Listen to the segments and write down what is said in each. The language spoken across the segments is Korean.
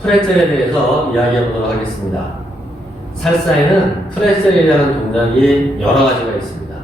프레셀에 대해서 이야기해 보도록 하겠습니다. 살사에는 프레셀이라는 동작이 여러 가지가 있습니다.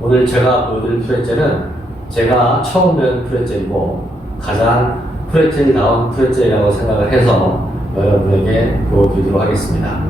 오늘 제가 보여드릴 프레셀은 제가 처음 배운 프레셀이고 가장 프레셀다운 프레셀이라고 생각을 해서 여러분에게 보여드리도록 하겠습니다.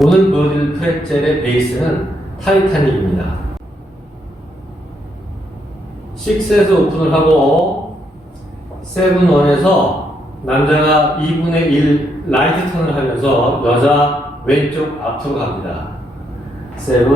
오늘 보여드릴 프레셀의 베이스는 타이타닉입니다. 6에서 오픈을 하고 7, 1에서 남자가 2분의 1 라이트 턴을 하면서 여자 왼쪽 앞으로 갑니다. 7, 1.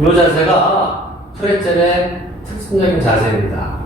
이 자세가 프레첼의 특징적인 자세입니다.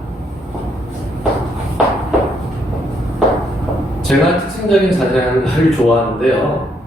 제가 특징적인 자세를 좋아하는데요.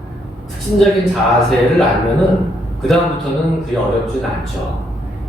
특징적인 자세를 알면은 그다음부터는 그리 어렵진 않죠.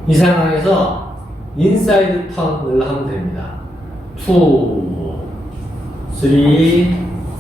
이 상황에서 인사이드 턴을 하면 됩니다. 2,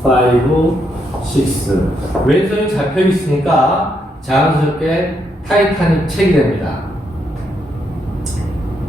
3, 5, 6. 왼손이 잡혀 있으니까 자연스럽게 타이타닉 책이 됩니다.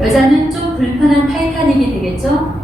여자는 좀 불편한 타이타닉이 되겠죠?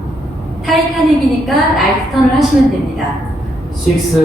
타이타닉이니까 라이트 턴을 하시면 됩니다. 6, 7,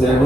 1,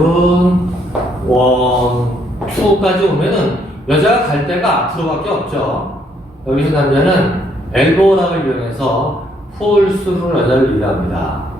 2까지 오면은 여자가 갈 데가 앞으로밖에 없죠. 여기서 남자는 엘보락을 이용해서 폴스로 여자를 리드합니다.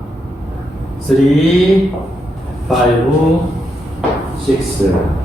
3, 5, 6.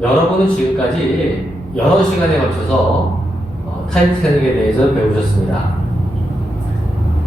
여러분은 지금까지 여러 시간에 걸쳐서 어, 타이타닉에 대해서 배우셨습니다.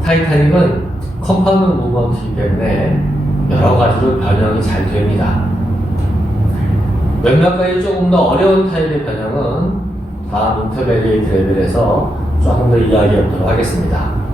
타이타닉은 컴파운드 무브먼트이기 때문에 여러 가지로 변형이 잘 됩니다. 몇몇 가지 조금 더 어려운 타입의 변형은 다음 인터베리에이트 레벨에서 조금 더 이야기해 보도록 하겠습니다.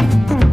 음.